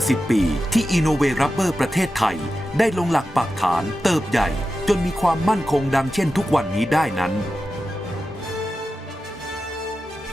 40 ปี ที่ Innove Rubber ประเทศไทย ได้ลงหลักปักฐานเติบใหญ่ จนมีความมั่นคงดังเช่นทุกวันนี้ได้นั้น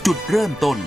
จุดเริ่มต้น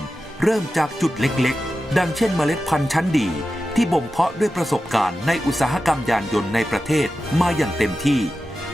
เริ่มจากจุดเล็กๆ ดังเช่นเมล็ดพันธุ์ชั้นดี ที่บ่มเพาะด้วยประสบการณ์ในอุตสาหกรรมยานยนต์ในประเทศมาอย่างเต็มที่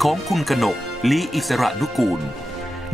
ของคุณกนกลีอิสระนุกูล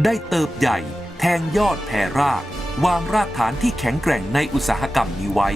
ได้เติบใหญ่ แทงยอดแผ่ราก วางรากฐานที่แข็งแกร่งในอุตสาหกรรมนี้ไว้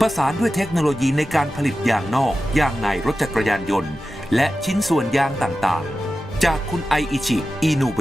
ประสานด้วยเทคโนโลยีในการผลิตยางนอกยางในรถจักรยานยนต์ และชิ้นส่วนยางต่างๆ จากคุณไออิชิอินโนเว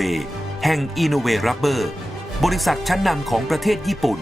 แห่งอินโนเวรับเบอร์บริษัทชั้นนำของประเทศญี่ปุ่น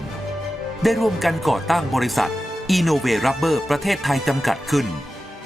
ได้ร่วมกันก่อตั้งบริษัท i n n o v a r u b b e r ประเทศไทยจำกัดขึ้น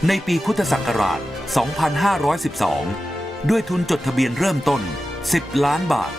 ในปีพุทธศักราช 2512 ด้วยทุนจดทะเบียนเริ่มต้น 10 ล้านบาท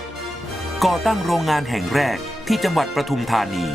ก่อตั้งโรงงานแห่งแรกที่จังหวัดประทุมธานี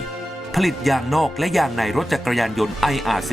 ผลิตยางนอกและยางในรถจักรยานยนต์ IRC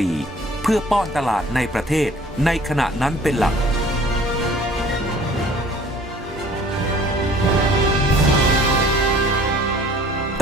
เพื่อป้อนตลาดในประเทศในขณะนั้นเป็นหลัก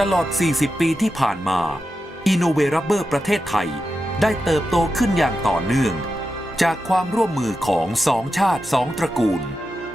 ตลอด 40 ปีที่ผ่านมา i n n o v a r u b b e r ประเทศไทยได้เติบโตขึ้นอย่างต่อเนื่อง จากความร่วมมือของสองชาติสองตระกูล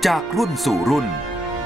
จากรุ่นสู่รุ่น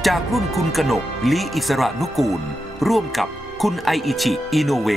จากรุ่นคุณกนกลีอิสระนุกูล ร่วมกับ คุณไออิชิอินโนเว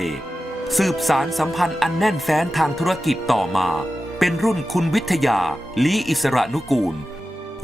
สืบสารสัมพันธ์อันแน่นแฟ้นทางธุรกิจต่อมา เป็นรุ่นคุณวิทยาลีอิสระนุกูล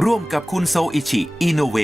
ร่วมกับคุณโซอิชิอินโนเว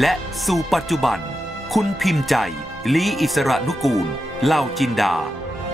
และสู่ปัจจุบัน คุณพิมพ์ใจลีอิสระนุกูลเล่าจินดา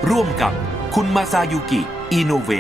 ร่วมกับคุณมาซายุกิอิโนเว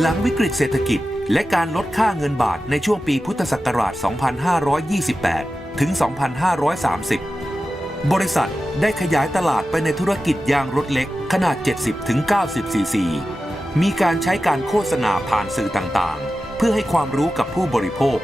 หลังวิกฤตเศรษฐกิจ และการลดค่าเงินบาทในช่วงปีพุทธศักราช 2528 ถึง 2530 บริษัทได้ขยายตลาดไปในธุรกิจยางรถเล็กขนาด 70ถึง90 ซีซีมีการใช้การโฆษณาผ่านสื่อต่างๆ เพื่อให้ความรู้กับผู้บริโภค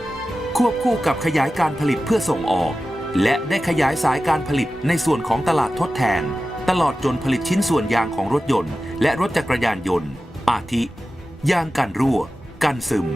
ควบคู่กับขยายการผลิตเพื่อส่งออก และได้ขยายสายการผลิตในส่วนของตลาดทดแทน ตลอดจนผลิตชิ้นส่วนยางของรถยนต์ และรถจักรยานยนต์ อาทิ ยางกันรั่ว กันซึม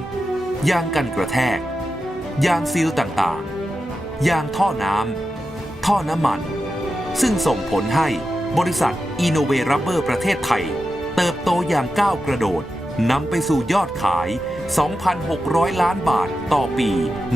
ยางกันกระแทก ยางซีลต่างๆ ยางท่อน้ำ ท่อน้ำมัน ซึ่งส่งผลให้บริษัท i n n o v a r u b b e r ประเทศไทย เติบโตอย่างก้าวกระโดดนำไปสู่ยอดขาย 2,600 ล้านบาทต่อปี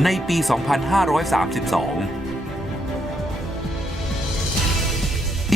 ในปี 2532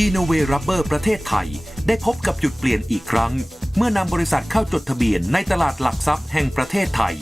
i n n o v a r u b b e r ประเทศไทยได้พบกับจุดเปลี่ยนอีกครั้ง เมื่อนำบริษัทเข้าจดทะเบียนในตลาดหลักทรัพย์แห่งประเทศไทย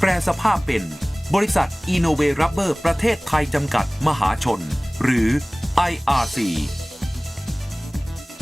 แปลสภาพเป็น บริษัท i n n o v a r u b b e r ประเทศไทยจำกัดมหาชน หรือ IRC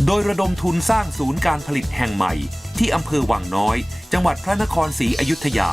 โดยระดมทุนสร้างศูนย์การผลิตแห่งใหม่ ที่อำเภอวังน้อย จังหวัดพระนครศรีอยุธยา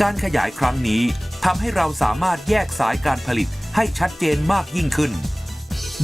การขยายครั้งนี้ทำให้เราสามารถแยกสายการผลิตให้ชัดเจนมากยิ่งขึ้น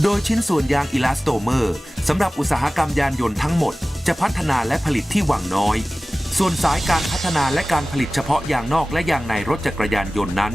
โดยชิ้นส่วนยางอิลาสโตเมอร์สำหรับอุตสาหกรรมยานยนต์ทั้งหมด จะพัฒนาและผลิตที่วังน้อย ส่วนสายการพัฒนาและการผลิตเฉพาะยางนอกและยางในรถจักรยานยนต์นั้น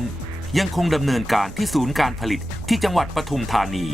ยังคงดำเนินการที่ศูนย์การผลิตที่จังหวัดปทุมธานี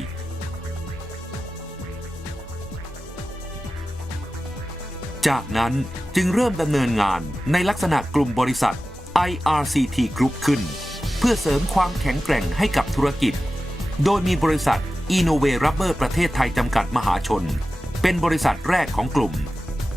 จากนั้นจึงเริ่มดำเนินงานในลักษณะกลุ่มบริษัท IRCT Group ขึ้น เพื่อเสริมความแข็งแกร่งให้กับธุรกิจ โดยมีบริษัท i n n o v a r u b b e r ประเทศไทยจำกัดมหาชน เป็นบริษัทแรกของกลุ่ม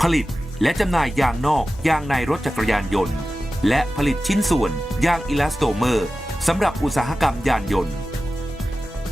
ผลิตและจำหน่ายยางนอกยางในรถจักรยานยนต์ และผลิตชิ้นส่วนยางอิลาสโตเมอร์สำหรับอุตสาหกรรมยานยนต์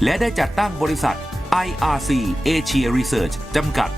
และได้จัดตั้งบริษัท IRC Asia Research จำกัด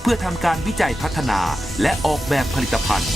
เพื่อทำการวิจัยพัฒนาและออกแบบผลิตภัณฑ์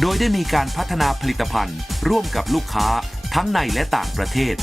โดยได้มีการพัฒนาผลิตภัณฑ์ ร่วมกับลูกค้าทั้งในและต่างประเทศ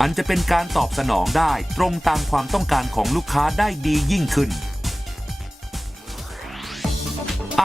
อันจะเป็นการตอบสนองได้ตรงตามความต้องการของลูกค้าได้ดียิ่งขึ้น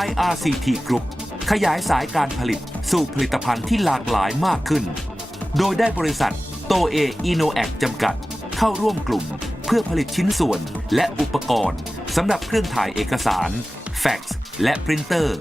IRCT Group ขยายสายการผลิตสู่ผลิตภัณฑ์ที่หลากหลายมากขึ้น โดยได้บริษัทโตเออิโนแอคจำกัด เข้าร่วมกลุ่ม เพื่อผลิตชิ้นส่วนและอุปกรณ์สำหรับเครื่องถ่ายเอกสาร แฟกซ์และปรินเตอร์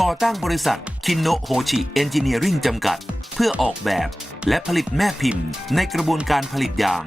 ก่อตั้งบริษัทคินโนโฮชิเอนจิเนียริงจำกัด เพื่อออกแบบและผลิตแม่พิมพ์ ในกระบวนการผลิตยาง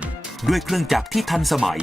ด้วยเครื่องจักรที่ทันสมัย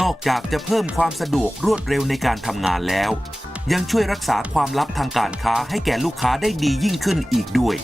นอกจากจะเพิ่มความสะดวกรวดเร็วในการทำงานแล้ว ยังช่วยรักษาความลับทางการค้าให้แก่ลูกค้าได้ดียิ่งขึ้นอีกด้วย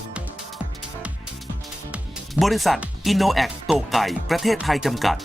บริษัท i n n o a c โตไก่ประเทศไทยจำกัด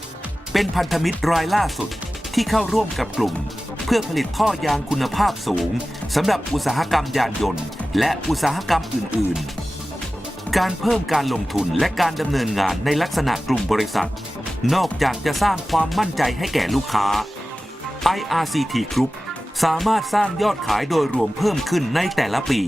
เป็นพันธมิตรรายล่าสุดที่เข้าร่วมกับกลุ่ม เพื่อผลิตท่อยางคุณภาพสูงสำหรับอุตสาหกรรมยานยนต์ และอุตสาหกรรมอื่น ๆ การเพิ่มการลงทุนและการดำเนินงานในลักษณะกลุ่มบริษัท นอกจากจะสร้างความมั่นใจให้แก่ลูกค้า IRCT Group สามารถสร้างยอดขายโดยรวมเพิ่มขึ้นในแต่ละปี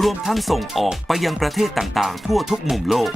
รวมทั้งส่งออกไปยังประเทศต่างๆ ทั่วทุกมุมโลก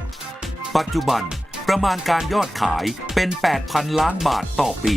ปัจจุบันประมาณการยอดขายเป็น 8,000 ล้านบาทต่อปี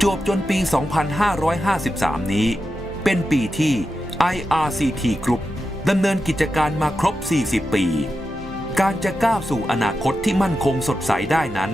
จวบจนปี 2553 นี้ เป็นปีที่ IRCT Group ดำเนินกิจการมาครบ 40 ปี การจะก้าวสู่อนาคตที่มั่นคงสดใสได้นั้น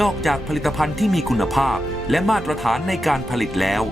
นอกจากผลิตภัณฑ์ที่มีคุณภาพและมาตรฐานในการผลิตแล้ว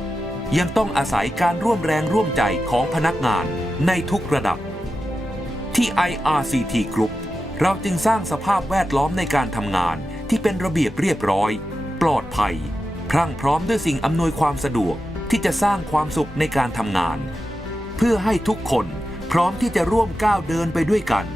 ยังต้องอาศัยการร่วมแรงร่วมใจของพนักงานในทุกระดับ ที่ IRCT Group เราจึงสร้างสภาพแวดล้อมในการทำงานที่เป็นระเบียบเรียบร้อย ปลอดภัย พรั่งพร้อมด้วยสิ่งอำนวยความสะดวกที่จะสร้างความสุขในการทำงาน เพื่อให้ทุกคนพร้อมที่จะร่วมก้าวเดินไปด้วยกัน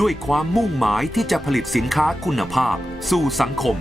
ด้วยความมุ่งหมายที่จะผลิตสินค้าคุณภาพ สู่สังคม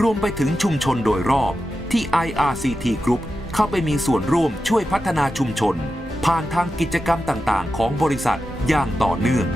รวมไปถึงชุมชนโดยรอบที่ IRCT Group เข้าไปมีส่วนร่วมช่วยพัฒนาชุมชน ผ่านทางกิจกรรมต่างๆ ของบริษัทอย่างต่อเนื่อง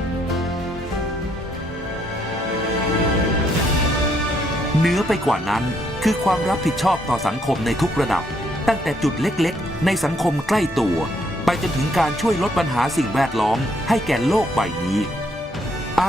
เหนือไปกว่านั้นคือความรับผิดชอบต่อสังคมในทุกระดับ ตั้งแต่จุดเล็กๆ ในสังคมใกล้ตัว ไปจนถึงการช่วยลดปัญหาสิ่งแวดล้อม ให้แก่โลกใบนี้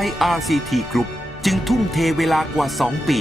IRCT Group จึงทุ่มเทเวลากว่า 2 ปี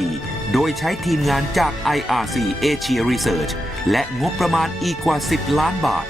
โดยใช้ทีมงานจาก IRC Asia Research และงบประมาณอีกกว่า 10 ล้านบาท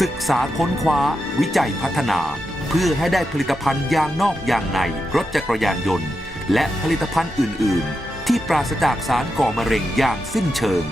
ศึกษาค้นคว้า วิจัยพัฒนา เพื่อให้ได้ผลิตภัณฑ์ยางนอกยางในรถจักรยานยนต์ และผลิตภัณฑ์อื่น ๆ ที่ปราศจากสารก่อมะเร็งอย่างสิ้นเชิง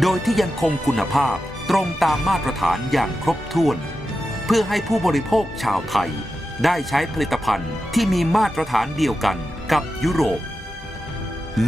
โดยที่ยังคงคุณภาพตรงตามมาตรฐานอย่างครบถ้วน เพื่อให้ผู้บริโภคชาวไทย ได้ใช้ผลิตภัณฑ์ที่มีมาตรฐานเดียวกัน กับยุโรป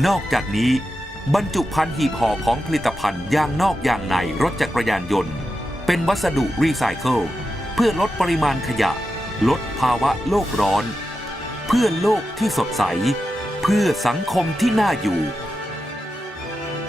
นอกจากนี้ บรรจุภัณฑ์หีบห่อของผลิตภัณฑ์ยางนอกยางในรถจักรยานยนต์ เป็นวัสดุรีไซเคิลเพื่อลดปริมาณขยะ ลดภาวะโลกร้อน เพื่อโลกที่สดใส เพื่อสังคมที่น่าอยู่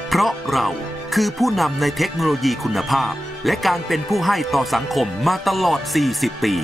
เพราะเราคือผู้นำในเทคโนโลยีคุณภาพ และการเป็นผู้ให้ต่อสังคมมาตลอด 40 ปี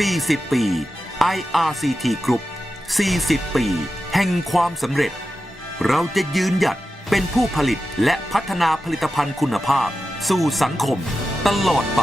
40 ปี IRCT Group 40 ปี แห่งความสำเร็จ เราจะยืนหยัดเป็นผู้ผลิตและพัฒนาผลิตภัณฑ์คุณภาพ สู่สังคมตลอดไป